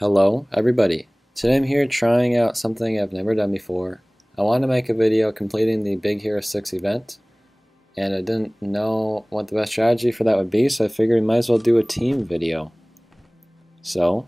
Hello everybody. Today I'm here trying out something I've never done before. I wanted to make a video completing the Big Hero 6 event and I didn't know what the best strategy for that would be so I figured we might as well do a team video. So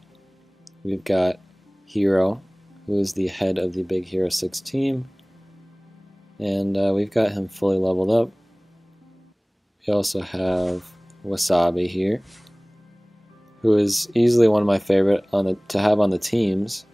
we've got Hiro who is the head of the Big Hero 6 team and uh, we've got him fully leveled up. We also have Wasabi here who is easily one of my favorite on the, to have on the teams.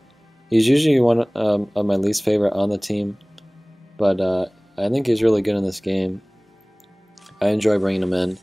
He's usually one um, of my least favorite on the team, but uh, I think he's really good in this game. I enjoy bringing him in.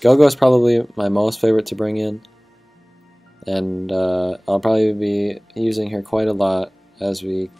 Gogo is probably my most favorite to bring in, and uh, I'll probably be using her quite a lot as we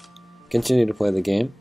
continue to play the game.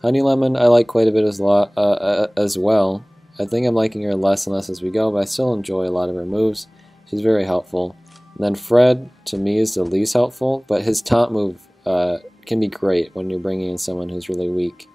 Honey Lemon I like quite a bit as, uh, uh, as well. I think I'm liking her less and less as we go, but I still enjoy a lot of her moves. He's very helpful. And then Fred, to me, is the least helpful, but his taunt move uh, can be great when you're bringing in someone who's really weak.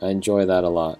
I enjoy that a lot.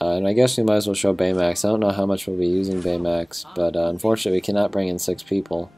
Uh, and I guess we might as well show Baymax. I don't know how much we'll be using Baymax, but uh, unfortunately we cannot bring in six people.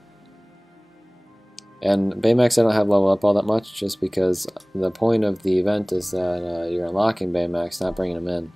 And Baymax I don't have level up all that much, just because the point of the event is that uh, you're unlocking Baymax, not bringing him in.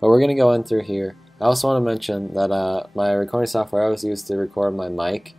But we're going to go in through here. I also want to mention that uh, my recording software I was used to record my mic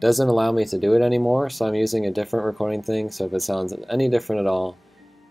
doesn't allow me to do it anymore, so I'm using a different recording thing. So if it sounds any different at all,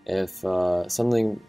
if uh, something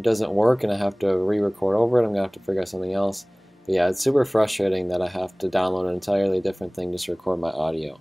doesn't work and I have to re-record over it, I'm going to have to figure out something else. But yeah, it's super frustrating that I have to download an entirely different thing just to record my audio.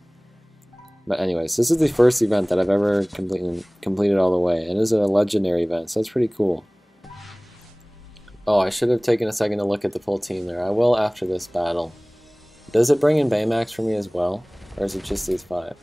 But anyways, this is the first event that I've ever completed, completed all the way, and it is a legendary event, so that's pretty cool. Oh, I should have taken a second to look at the full team there. I will after this battle. Does it bring in Baymax for me as well? Or is it just these five?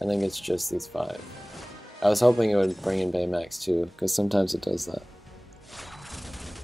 I think it's just these five. I was hoping it would bring in Baymax too, because sometimes it does that.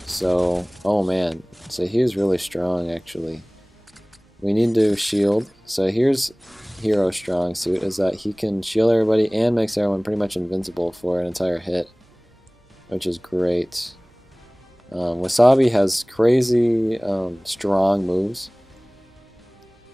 So, oh man. So he he's really strong actually. We need to shield. So here's Hiro strong suit, is that he can shield everybody and makes everyone pretty much invincible for an entire hit. Which is great. Um, Wasabi has crazy um, strong moves.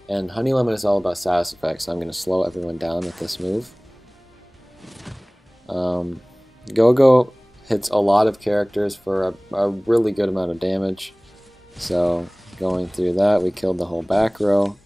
And Honey Lemon is all about status effects, so I'm going to slow everyone down with this move. Um, Gogo hits a lot of characters for a, a, really good amount of damage. So going through that, we killed the whole back row.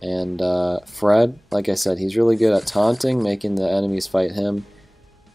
And uh, Fred, like I said, he's really good at taunting, making the enemies fight him.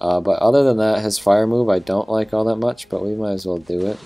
Uh, but other than that, his fire move I don't like all that much, but we might as well do it.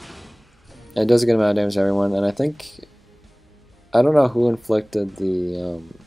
And it does a good amount of damage to everyone, and I think... I don't know who inflicted the, um,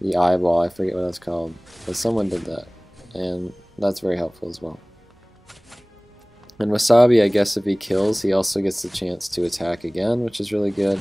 the eyeball, I forget what that's called, but someone did that, and that's very helpful as well. And Wasabi, I guess if he kills, he also gets the chance to attack again, which is really good.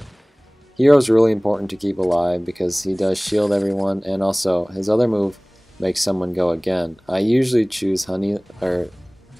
Hiro's really important to keep alive because he does shield everyone, and also his other move make someone go again. I usually choose Honey, or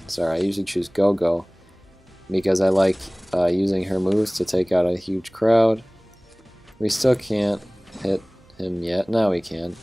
sorry, I usually choose Go-Go because I like uh, using her moves to take out a huge crowd. We still can't hit him yet. Now we can.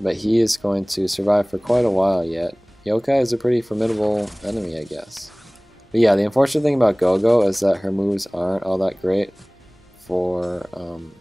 But he is going to survive for quite a while yet. Yokai is a pretty formidable enemy, I guess. But yeah, the unfortunate thing about Go-Go is that her moves aren't all that great for um,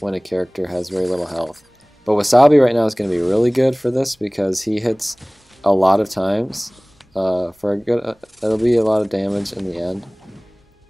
when a character has very little health. But Wasabi right now is going to be really good for this because he hits a lot of times. Uh, for a good, uh, it'll be a lot of damage in the end.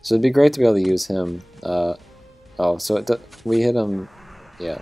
So it'd be great to be able to use him. Uh, oh, so we hit him, yeah.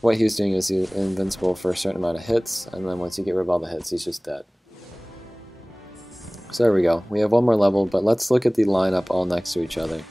What he was doing is he was invincible for a certain amount of hits, and then once you get rid of all the hits, he's just dead. So there we go. We have one more level, but let's look at the lineup all next to each other.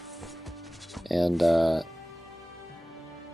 And uh,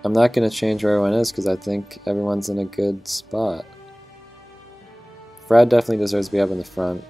I'm not going to change where everyone is because I think everyone's in a good spot. Fred definitely deserves to be up in the front.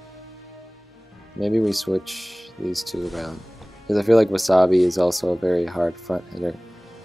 Maybe we switch these two around. Because I feel like Wasabi is also a very hard front hitter.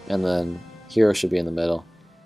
And then Hiro should be in the middle.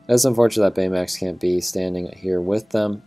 It's unfortunate that Baymax can't be standing here with them,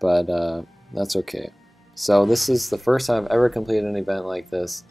but uh, that's okay. So this is the first time I've ever completed an event like this.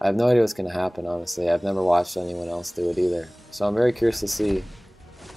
I have no idea what's going to happen, honestly. I've never watched anyone else do it either. So I'm very curious to see.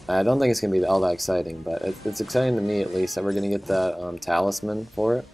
I don't think it's going to be all that exciting, but it, it's exciting to me at least that we're going to get that um, talisman for it.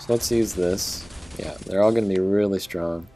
So let's use this. Yeah, they're all going to be really strong.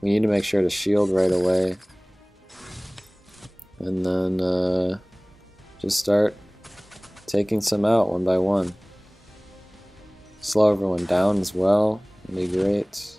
We need to make sure to shield right away. And then uh, just start taking some out one by one. Slow everyone down as well. Would be great.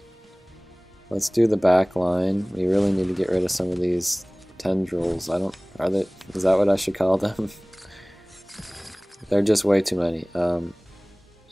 Let's do the back line. We really need to get rid of some of these tendrils. I don't... Are they... Is that what I should call them? They're just way too many. Um,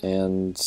and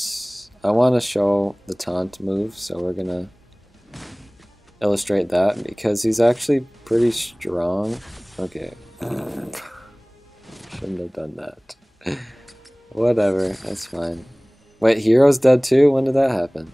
I want to show the taunt move, so we're going to illustrate that because he's actually pretty strong. Okay. Shouldn't have done that. Whatever, that's fine. Wait, Hiro's dead too? When did that happen?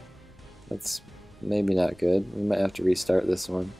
That's maybe not good. We might have to restart this one.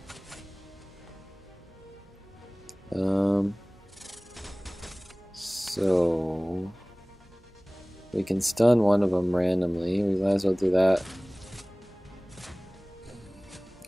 Um, so, we can stun one of them randomly. We might as well do that.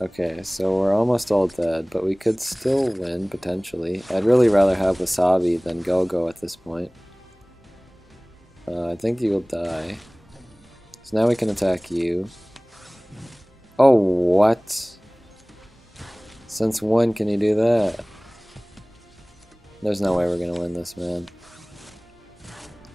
Okay, so we're almost all dead, but we could still win, potentially. I'd really rather have Wasabi than Go-Go at this point. Uh, I think you'll die. So now we can attack you. Oh, what? Since when can you do that? There's no way we're gonna win this, man.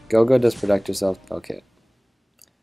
Go-Go does protect yourself. Okay.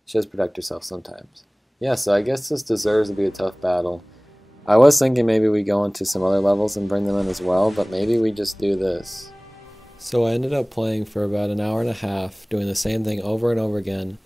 She does protect herself sometimes. Yeah, so I guess this deserves to be a tough battle. I was thinking maybe we go into some other levels and bring them in as well, but maybe we just do this. So I ended up playing for about an hour and a half, doing the same thing over and over again,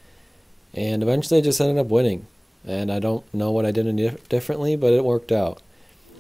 and eventually I just ended up winning. And I don't know what I did differently, but it worked out.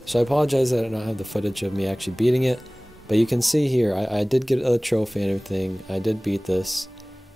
So I apologize that I don't have the footage of me actually beating it, but you can see here, I, I did get a trophy and everything. I did beat this.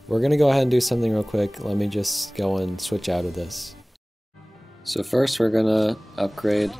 We're going to go ahead and do something real quick. Let me just go and switch out of this. So first we're gonna upgrade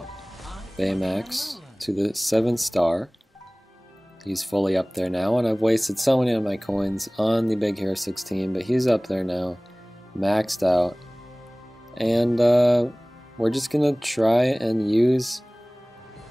Baymax to the 7 star. He's fully up there now, and I've wasted so many of my coins on the Big Hero 16, but he's up there now, maxed out. And uh, we're just gonna try and use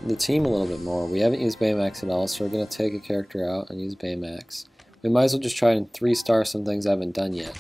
the team a little bit more. We haven't used Baymax at all, so we're gonna take a character out and use Baymax. We might as well just try and 3 star some things I haven't done yet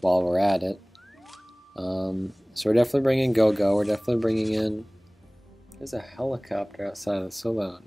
while we're at it. Um, so we're definitely bringing Go-Go. We're definitely bringing in... There's a helicopter outside. That's so loud.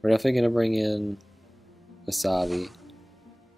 We're definitely going to bring in Wasabi.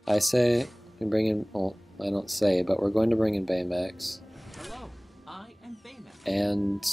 I say we bring in... Well, I don't say, but we're going to bring in Baymax. Hello, I am Baymax. And...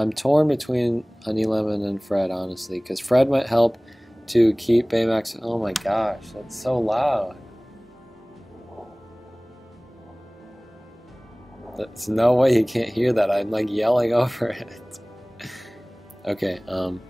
I'm torn between Honey Lemon and Fred, honestly, because Fred might help to keep Baymax... Oh my gosh, that's so loud. There's no way you can't hear that. I'm like yelling over it. okay, um.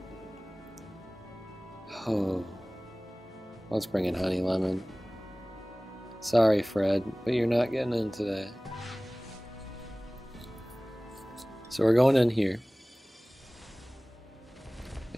Oh. Let's bring in Honey Lemon. Sorry, Fred, but you're not getting in today. So we're going in here.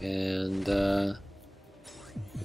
And, uh.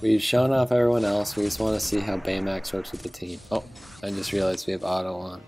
We've shown off everyone else. We just want to see how Baymax works with the team. Oh, I just realized we have auto on.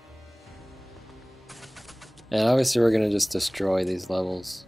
And obviously we're going to just destroy these levels.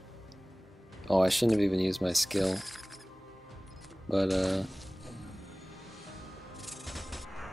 Oh, I shouldn't have even used my skill. But, uh...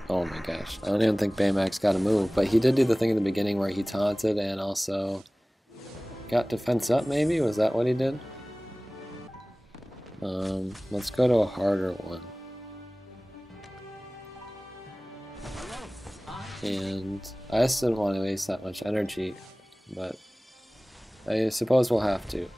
Oh my gosh. I don't even think Baymax got a move. But he did do the thing in the beginning where he taunted and also... Got defense up, maybe? Was that what he did? Um, let's go to a harder one. And I just didn't want to waste that much energy but I suppose we'll have to.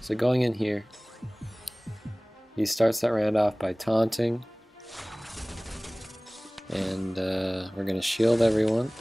So going in here, he starts that round off by taunting, and uh, we're going to shield everyone.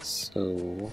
So,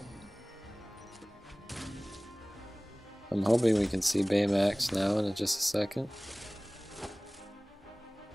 I'm hoping we can see Baymax now in just a second.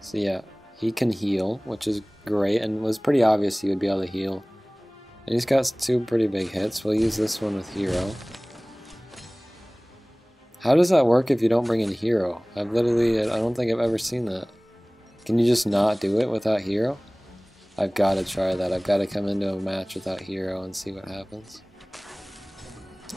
So yeah, he can heal, which is great, and was pretty obvious he would be able to heal. And he's got two pretty big hits. We'll use this one with Hiro. How does that work if you don't bring in Hiro? I've literally, I don't think I've ever seen that. Can you just not do it without Hiro? I've got to try that. I've got to come into a match without Hiro and see what happens.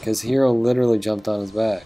Because Hiro literally jumped on his back.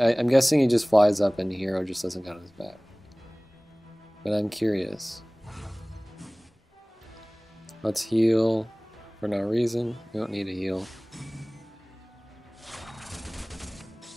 I, I'm guessing he just flies up and Hiro just doesn't get on his back. But I'm curious. Let's heal for no reason. We don't need a heal.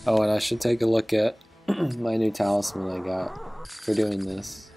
Oh, and I should take a look at my new talisman I got for doing this.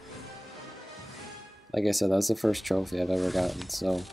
Like I said, that's the first trophy I've ever gotten, so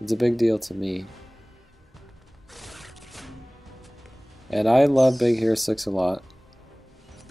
it's a big deal to me. And I love Big Hero 6 a lot.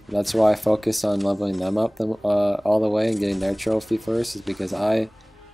That's why I focus on leveling them up the, uh, all the way and getting their trophy first, is because I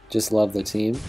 just love the team.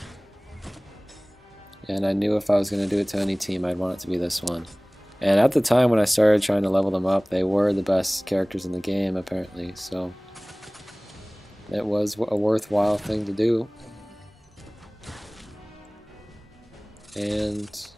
And I knew if I was going to do it to any team, I'd want it to be this one. And at the time when I started trying to level them up, they were the best characters in the game, apparently, so it was a worthwhile thing to do. And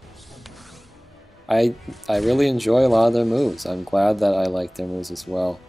I I really enjoy a lot of their moves. I'm glad that I like their moves as well.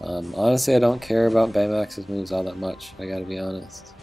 Um, honestly, I don't care about Baymax's moves all that much, I gotta be honest.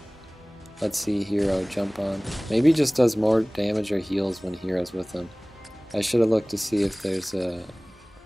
Let's see Hiro jump on. Maybe just does more damage or heals when Hiro's with him. I should have looked to see if there's a...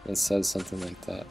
it says something like that.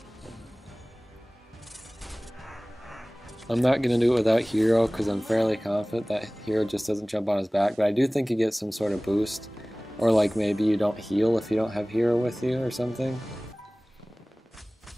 I'm not going to do it without Hiro because I'm fairly confident that Hiro just doesn't jump on his back, but I do think he gets some sort of boost. Or like maybe you don't heal if you don't have Hiro with you or something.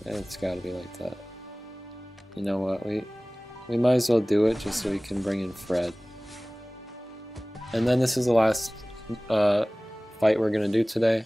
It's got to be like that. You know what, we, we might as well do it just so we can bring in Fred. And then this is the last uh, fight we're to do today.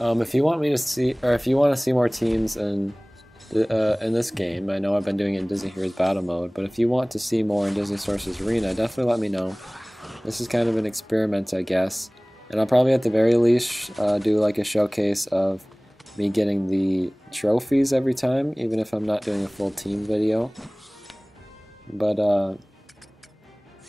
Um, if you want me to see, or if you want to see more teams and uh, in this game. I know I've been doing it in Disney Heroes Battle Mode, but if you want to see more in Disney Sorcerer's Arena, definitely let me know. This is kind of an experiment, I guess. And I'll probably at the very least uh, do like a showcase of me getting the trophies every time, even if I'm not doing a full team video. But uh,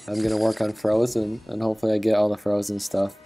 I'm going to work on Frozen, and hopefully I get all the Frozen stuff.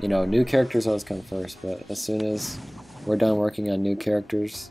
You know, new characters always come first, but as soon as we're done working on new characters,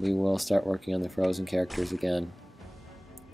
we will start working on the frozen characters again.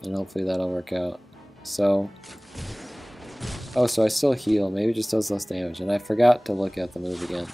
And hopefully that'll work out. So, oh, so I still heal. Maybe just does less damage. And I forgot to look at the move again.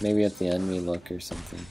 Maybe at the enemy look or something.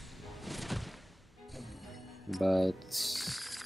But,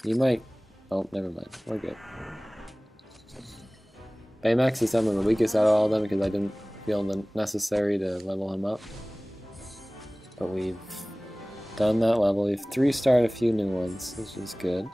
you might, oh, never mind. We're good. Baymax is of the weakest out of all of them because I didn't feel the necessary to level him up. But we've done that level. We've three starred a few new ones, which is good.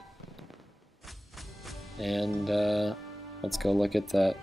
And uh, let's go look at that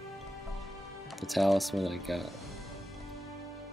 the talisman I got.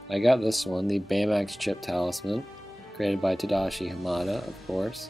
I got this one, the Baymax Chip Talisman, created by Tadashi Hamada, of course.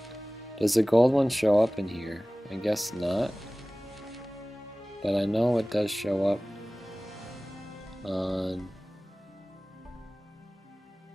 Does the gold one show up in here? I guess not. But I know it does show up on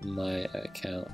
my account.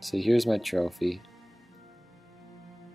So here's my trophy.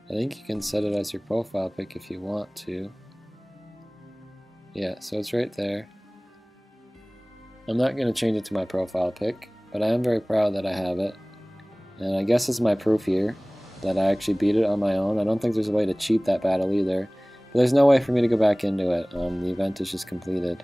I think you can set it as your profile pic if you want to. Yeah, so it's right there. I'm not going to change it to my profile pic, but I am very proud that I have it. And I guess it's my proof here that I actually beat it on my own. I don't think there's a way to cheat that battle either. But there's no way for me to go back into it. Um, the event is just completed.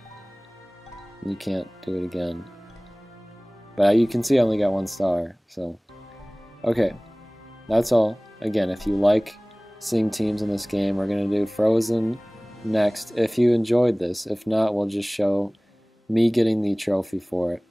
You can't do it again. But you can see I only got one star, so... Okay, that's all. Again, if you like seeing teams in this game, we're going to do Frozen next. If you enjoyed this, if not, we'll just show me getting the trophy for it.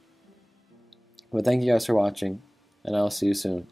But thank you guys for watching, and I'll see you soon.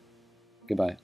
Goodbye.